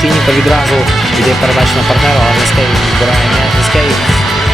Чиніко відразу йде передача на партнера, але Нескей відбирає м'яч. Нескей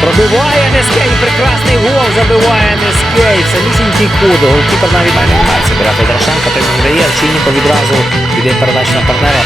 пробиває Нескей. Прекрасний гол забиває Нескей. Самісінький кут. Голкіпер навіть не намагається брати Дорошенко, так не дає. Чиніко відразу йде передача на партнера.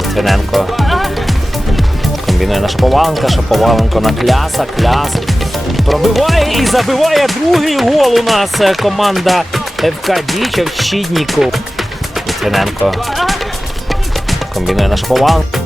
Литвиненко комбінує на Шаповаленка, Шаповаленко на Кляса, Кляс пробиває і забиває другий гол у нас е, команда ФК Діча в Щідніку. Литвиненко комбінує на Шаповаленка.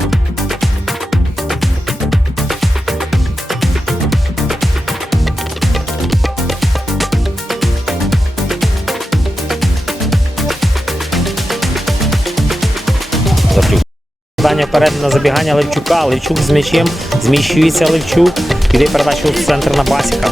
Питання вперед на забігання Левчука. Левчук з м'ячем. Зміщується Левчук. Іде передачу в центр на Басіка.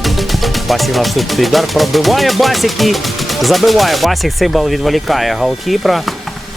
Басік наш тут удар пробиває Басік і забиває. Басік цей бал відволікає голкіпра.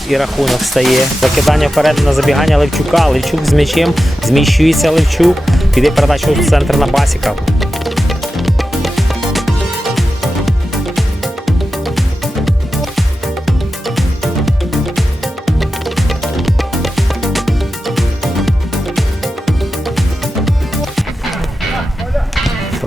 І рахунок стає. Закидання вперед на забігання Левчука. Левчук з м'ячем. Зміщується Левчук. Іде передачу в центр на Басіка.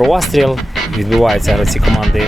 Простріл. Відбиваються гравці команди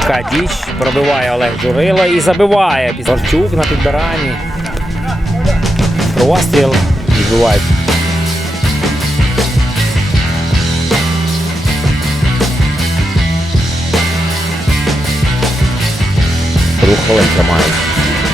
ФК Діч. Пробиває Олег Журило і забиває. Борчук на підбиранні. Простріл. Відбивається. Рух хвилин тримають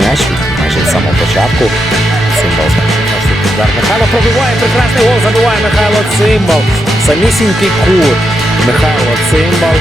м'яч майже з самого початку. Цимбал удар. Михайло пробиває прекрасний гол, забиває Михайло Цимбал. Самісінький кут. Михайло Цимбал.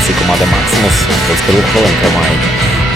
Всі команди Максимус 22 хвилин тримають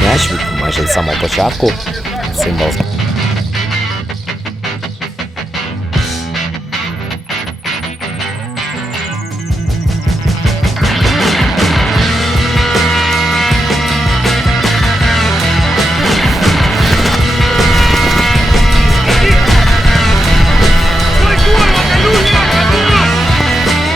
м'яч майже від самого початку. Цимбал.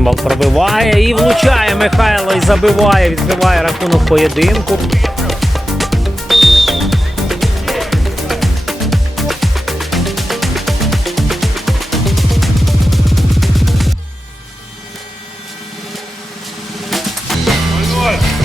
Цимбал пробиває і влучає Михайло і забиває, відкриває рахунок поєдинку.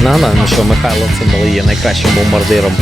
Нагадаю, що Михайло Цимбал є найкращим бомбардиром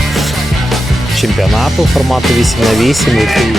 чемпіонату формату 8 на 8, який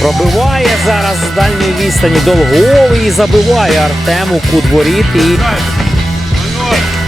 пробиває зараз з дальньої відстані Долговий і забиває Артему Кудворіт. І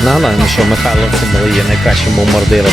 нагадаю, що Михайло Цимбал є найкращим бомбардиром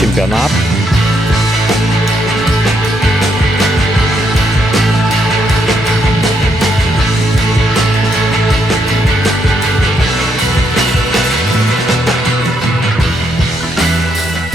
чемпіонату.